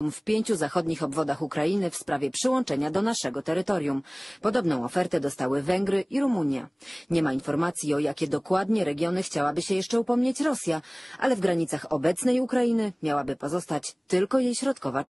w pięciu zachodnich obwodach Ukrainy w sprawie przyłączenia do naszego terytorium. Podobną ofertę dostały Węgry i Rumunia. Nie ma informacji o jakie dokładnie regiony chciałaby się jeszcze upomnieć Rosja, ale w granicach obecnej Ukrainy miałaby pozostać tylko jej środkowa